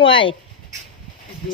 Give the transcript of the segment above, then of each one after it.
ห่วย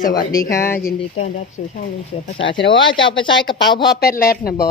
สวัสดีค่ะ ยินดีต้อนรับสู่ช่องลุงเสือภาษาชนว่าจะเอาไปใส่กระเป๋าพ่อเป็ดแรดนะบอ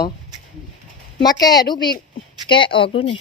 มาแก้ดูบิ๊กแกะออกดูนี่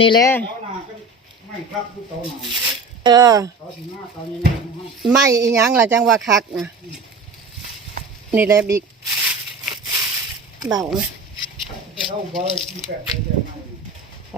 นี่แหละเสาหนาก็ไม่ครับทุกเสาหนาเออเสาถึงหน้าเสานี้นะฮะไม่อีหยังล่ะจังว่าคักนะนี่แหละบิ๊กเบานะเสาบอยที่แปดเลยแต่ไม่ไป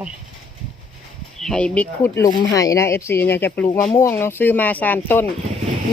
ให้บิ๊กขุดหลุมให้นะเอฟซีอยากจะปลูกมะม่วงเนาะซื้อมาสามต้น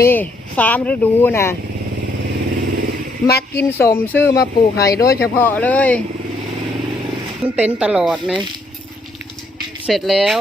นี่สามฤดูนะมักกินสมซื้อมาปลูกไห่โดยเฉพาะเลย มันเป็นตลอดไหมเสร็จแล้ว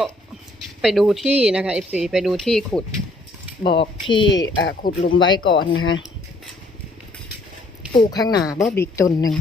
ไปดูที่นะคะเอฟซีไปดูที่ขุดบอกที่อ่าขุดหลุมไว้ก่อนนะคะปลูกข้างหน้าบ่บิ๊กต้นหนึ่ง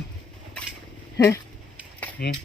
ฮะ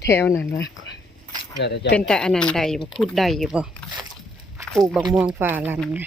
แถวนั้นวะ เป็นแต่อนันต์ใดบ่ขุดใดอยู่บ่ปลูกบักม่วงฝ่าลันไง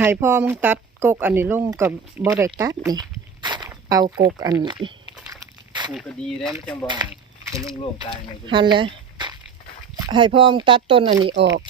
ให้พ่อมึงตัดกกอันนี้ลงกับบ่ได้ตัดนี่ เอากกอันปลูกก็ดีได้ไม่จำบ่อ่างเป็นโล่งๆกลางเนี่ยหันแหล้วให้พ่อมึงตัดต้นอันนี้ออก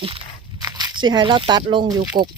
สิให้เราตัดลงอยู่กก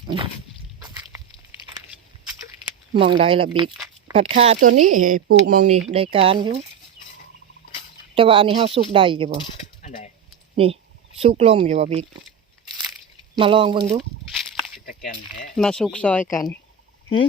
มองใดละบิดผัดคาตัวนี้ให้ปลูกมองนี่ได้การอยู่แต่ว่าอันนี้เฮาสุกได้อยู่บ่ อันใดนี่สุกล่มอยู่บ่บิ๊กมาลองเบิ่งดูเป็นตะแกนแท้มาสุกซอยกันหึ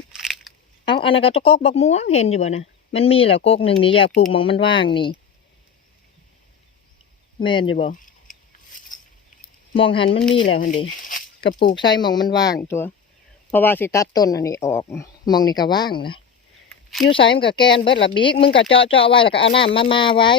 เอาอันนั้นก็ตะกกบักม่วงเห็นอยู่บ่นะมันมีแหละกกหนึ่งนี่อยากปลูกหมองมันว่างนี่ แม่นอยู่บ่มองหันมันมีแล้วหันดิกระปลูกใส่หมองมันว่างตัว เพราะว่าสิตัดต้นอันนี้ออกหมองนี่ก็ว่างละอยู่ใส่มันก็แกนเบิดละบิ๊กมึงก็เจาะเจาะไว้แล้วก็เอาน้ำมามาไว้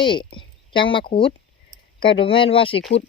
จังมาขุด ก็ดูแม่นว่าสิขุด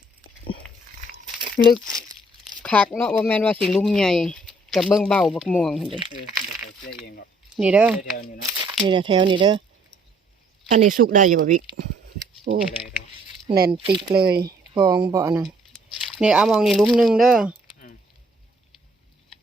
ลึกคักเนาะว่าแม่นว่าสิลุ่มใหญ่กับเบิ้งเบาบักม่วงหั่นเด้เออเดี๋ยวเขาเชื่อเองหรอกนี่เด้อแถวๆนี้เนาะนี่นะแถวนี่เด้ออันนี้สุกได้อยู่บ่บิ๊กโอ้อะไรเนาะแน่นติกเลยฟองบ่อันนั้นนี่เอามองนี่หลุมหนึงเด้ออืม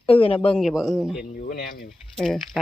เออนะเบิ่งอยู่บ่เออนะเห็นอยู่แนมอยู่เออไป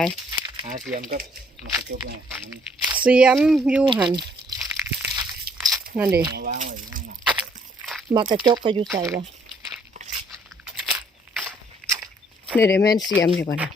หาเสียมก็มากระจกเลยฝั่งนี้เสียมอยู่หัน นั่นเด้มาวางไว้ข้างหลังมากระจกก็อยู่ใส่ละนี่เด้แม่นเสียมอยู่บ่นะ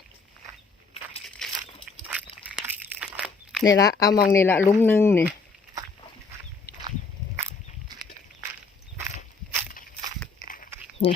นี่ละเอามองนี่ละหลุมหนึงนี่นี่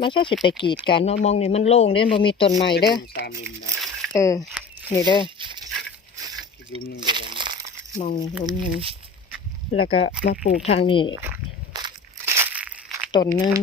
มันก็สิไปกรีดกันเนาะมองนี่มันโล่งเด้บ่มีต้นไม้เด้อตามริมได้เออนี่เด้ออีกรุมหนึงเดี๋ยวเรา มองหลุมหนึ่งแล้วก็มาปลูกทางนี้ต้นหนึ่ง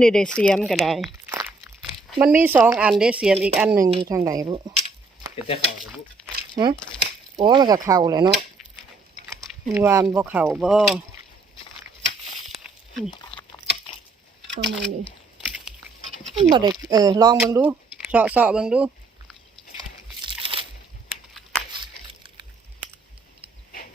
นี่ได้เสียมก็ได้ มันมีสองอันได้เสียมอีกอันหนึ่งอยู่ทางไหนรู้เป็นแต่เขาสมบุฮะโอ้มันก็เข่าเลยเนาะมันวานบ่เข่าบ่นี่เอามานี่มันบ่ได้เออลองเบิ่งดู เสาะเสาะเบิ่งดู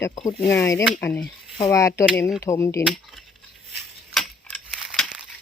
ก็ขุดง่ายเด้มอันนี้ เพราะว่าตัวนี้มันถมดิน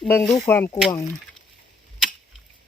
เบิ่งดูความกว้าง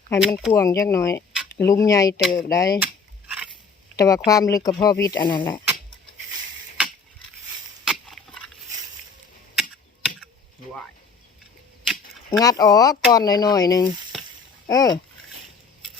ให้มันกว้างจักหน่อย ลุมใหญ่เติบได้ แต่ว่าความลึกกับพ่อวิทย์อันนั้นแหละ ว้ายงัดออกก่อนหน่อยๆหนึ่งเออ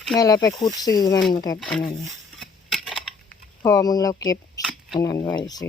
แม่เราไปขุดซื้อมันมากับอันนั้น พอมึงเราเก็บอันนั้นไว้สิ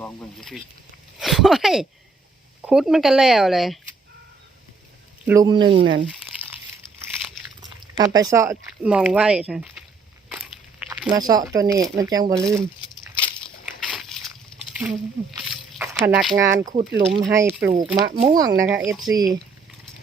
ลองเบิ่งดูสิว้ายขุดมันก็แล้วเลยลุมหนึ่งนั่นเอาไปเสาะมองไว้ท่นมาเสาะตัวนี้มันจังบ่ลืม พนักงานขุดหลุมให้ปลูกมะม่วงนะคะเอฟซี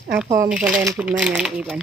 เอาพอมันก็แลนขึ้นมาอย่างอีกอัน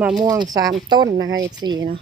มะม่วงสามต้นนะคะเอฟซีเนาะ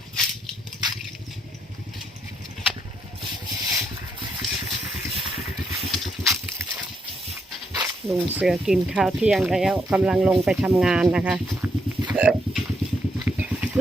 ลุงเสือกินข้าวเที่ยงแล้วกำลังลงไปทำงานนะคะ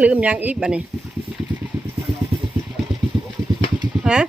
ลืมยังอีกบ่เนี่ยฮะ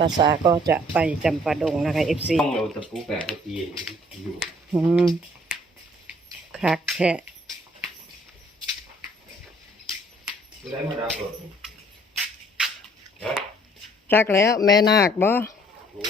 ภาษาก็จะไปจำปาดงนะคะ FC ต้องเราตะปูแปะก็ตีอยู่อืมคักแค่ได้มาดับรถฮะจักแล้วแม่นาคบ่โอ้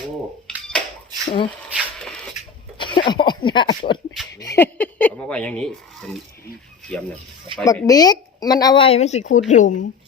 อืมเอาออกหน้าคนเอามาไว้อย่างนี้เป็นเทียมเนี่ยเอาไปบักบิ๊กมันเอาไว้มันสิขุดหลุมเอา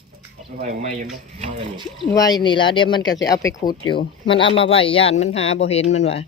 ไปไว้ไม่ยังไม่มาไว้นี่ไว้นี่ละเดี๋ยวมันก็สิเอาไปขุดอยู่ มันเอามาไว้ย่านมันหาบ่เห็นมันว่า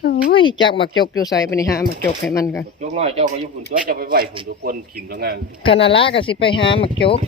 โอ้ยจักหมักจกอยู่ใส่ไปนี่หาหมักจกให้มันก่อนยกน้อยเจ้าก็อยุหุ่นตัวจะไปไหวหุ่นทุกคนขิมแล้วงานกนาละก็สิไปหาหมักจก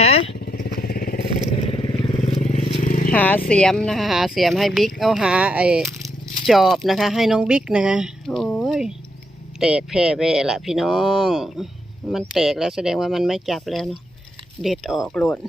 ฮะหาเสียมนะคะหาเสียมให้บิ๊กเอาหาไอ้จอบนะคะ ให้น้องบิ๊กนะคะ โอ้ยแตกแพร่แว่ละพี่น้อง มันแตกแล้วแสดงว่ามันไม่จับแล้วเนาะเด็ดออกหล่น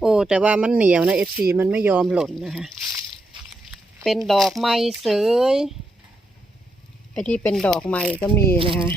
โอ้ แต่ว่ามันเหนียวนะเอฟซีมันไม่ยอมหล่นนะคะ เป็นดอกไม้เสยไอที่เป็นดอกไม้ก็มีนะคะ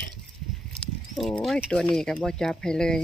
โอ้ยตัวนี้กับว่าจับให้เลย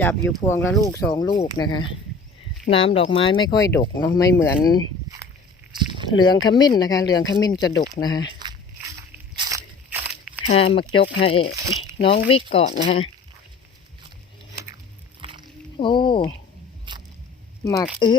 จับอยู่พวงละลูกสองลูกนะคะ น้ำดอกไม้ไม่ค่อยดกเนาะไม่เหมือนเหลืองขมิ้นนะคะ เหลืองขมิ้นจะดกนะคะ หาหมักจกให้น้องวิกก่อนนะคะ โอ้หมักอึ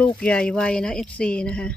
ลูกใหญ่ไวนะเอฟซีนะคะ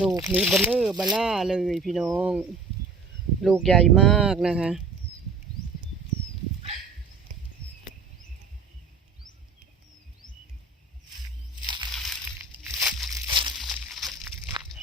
ลูกนี้เบลเลอร์บล่าเลยพี่น้อง ลูกใหญ่มากนะคะ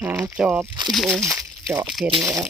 หาจอบโอ้เจาะเห็นแล้ว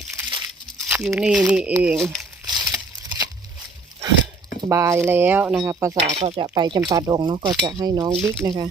อยู่นี่นี่เอง บายแล้วนะคะ ภาษาก็จะไปจำปาดงเนาะก็จะให้น้องบิ๊กนะคะ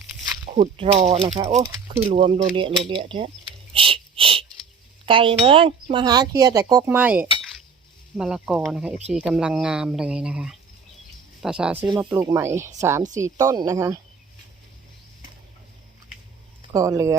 ขุดรอนะคะ โอ้คือรวมโรเลียโรเลียแท้ไก่เบิ้งมาหาเคลียแต่กกไม้มะละกอนะคะเอฟซีกำลังงามเลยนะคะ ภาษาซื้อมาปลูกใหม่สามสี่ต้นนะคะ ก็เหลือ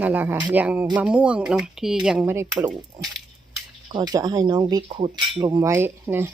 นั่นแหละค่ะยังมะม่วงเนาะที่ยังไม่ได้ปลูก ก็จะให้น้องบิ๊กขุดหลุมไว้นะ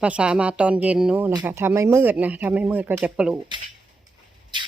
ภาษามาตอนเย็นนู้นนะคะถ้าไม่มืดนะถ้าไม่มืดก็จะปลูก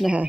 นะคะ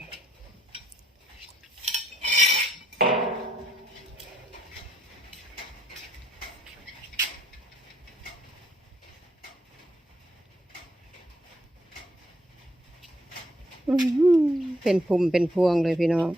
เป็นภูมิเป็นพวงเลยพี่น้อง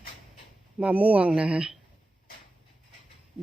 มะม่วงนะคะ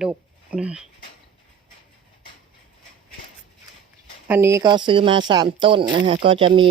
ดกนะ อันนี้ก็ซื้อมาสามต้นนะคะ ก็จะมี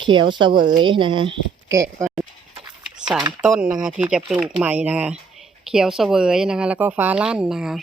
เขียวเสวยนะคะแกะก่อนสามต้นนะคะ ที่จะปลูกใหม่นะคะ เขียวเสวยนะคะ แล้วก็ฟ้าลั่นนะคะ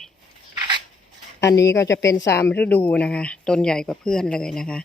อันนี้ก็จะเป็นสามฤดูนะคะ ต้นใหญ่กว่าเพื่อนเลยนะคะ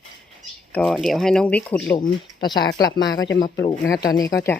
ก็เดี๋ยวให้น้องบิ๊กขุดหลุมภาษากลับมาก็จะมาปลูกนะคะ ตอนนี้ก็จะ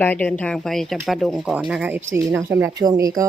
ได้เดินทางไปจำปาดงก่อนนะคะ FC เนาะสำหรับช่วงนี้ก็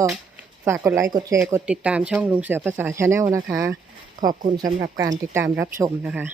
ฝากกดไลค์กดแชร์กดติดตามช่องลุงเสือภาษาชาแนลนะคะ ขอบคุณสำหรับการติดตามรับชมนะคะ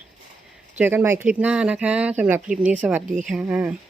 เจอกันใหม่คลิปหน้านะคะสำหรับคลิปนี้สวัสดีค่ะ